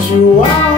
as you are.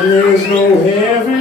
There's no heaven.